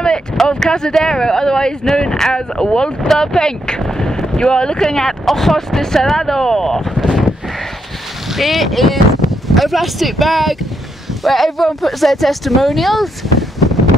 summit of Cazadero, otherwise known as Walter Penck. You are looking at Ojos del Salado. Here is a plastic bag where everyone puts their testimonials.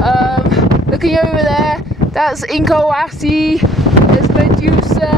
Um, looking over there, that's Incahuasi, there's Medusa,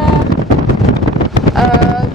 uh.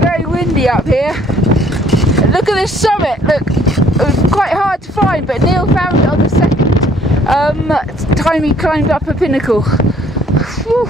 Very windy up here. Look at this summit, look, um, time he climbed up a pinnacle. Whew.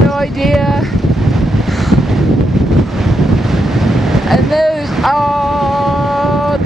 No idea.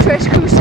Tres Cruces